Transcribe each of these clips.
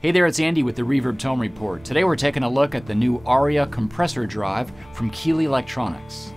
Hey there, it's Andy with the Reverb Tone Report. Today we're taking a look at the new Aria compressor drive from Keeley Electronics.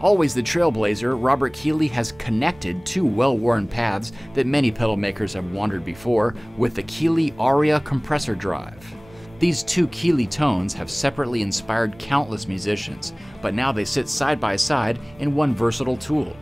Always the trailblazer, Robert Keeley has connected two well-worn paths that many pedal makers have wandered before with the Keeley Aria compressor drive. These two Keeley tones have separately inspired countless musicians, but now they sit side by side in one versatile tool.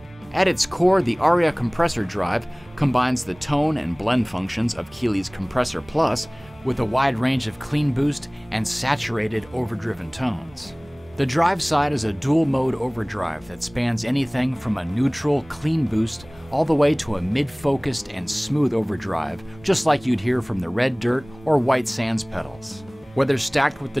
At its core, the Aria compressor drive combines the tone and blend functions of Keeley's Compressor Plus with a wide range of clean boost and saturated overdriven tones. The drive side is a dual mode overdrive that spans anything from a neutral, clean boost all the way to a mid focused and smooth overdrive, just like you'd hear from the red dirt or white sands pedals. Whether stacked with the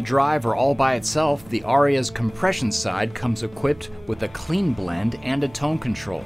drive or all by itself, the Aria's compression side comes equipped with a clean blend and a tone control.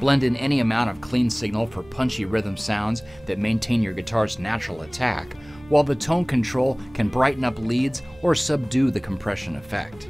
Blend in any amount of clean signal for punchy rhythm sounds that maintain your guitar's natural attack, while the tone control can brighten up leads or subdue the compression effect.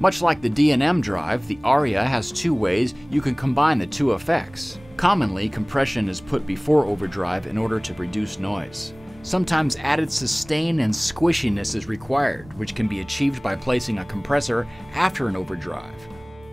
Much like the D&M drive, the Aria has two ways you can combine the two effects. Commonly, compression is put before overdrive in order to reduce noise. Sometimes added sustain and squishiness is required, which can be achieved by placing a compressor after an overdrive.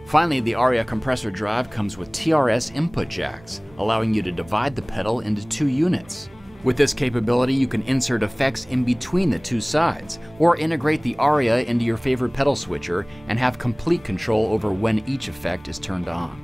Finally, the Aria compressor drive comes with TRS input jacks, allowing you to divide the pedal into two units. With this capability, you can insert effects in between the two sides, or integrate the Aria into your favorite pedal switcher and have complete control over when each effect is turned on.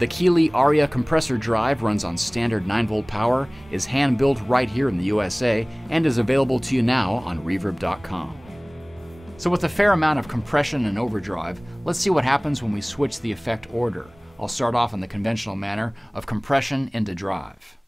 The Keeley Aria compressor drive runs on standard 9V power, is hand built right here in the USA, and is available to you now on Reverb.com. So with a fair amount of compression and overdrive, let's see what happens when we switch the effect order. I'll start off in the conventional manner of compression into drive.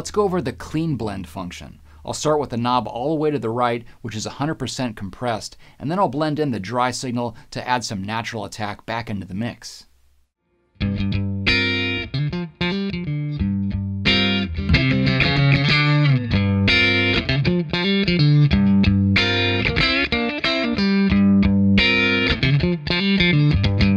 Let's go over the clean blend function. I'll start with the knob all the way to the right, which is 100% compressed, and then I'll blend in the dry signal to add some natural attack back into the mix.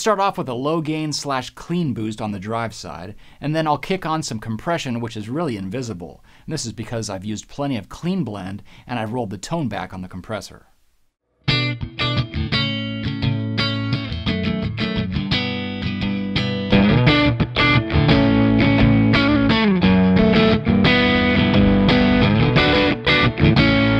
Let's start off with a low gain slash clean boost on the drive side, and then I'll kick on some compression which is really invisible. And this is because I've used plenty of clean blend and I've rolled the tone back on the compressor.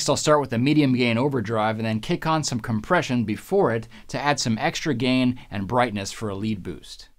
Next, I'll start with a medium gain overdrive and then kick on some compression before it to add some extra gain and brightness for a lead boost.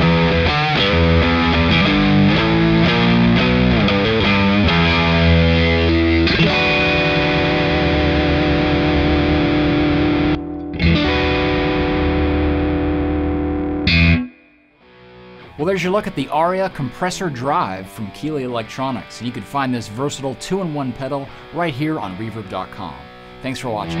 Well, there's your look at the Aria compressor drive from Keeley Electronics. And you can find this versatile two-in-one pedal right here on Reverb.com. Thanks for watching.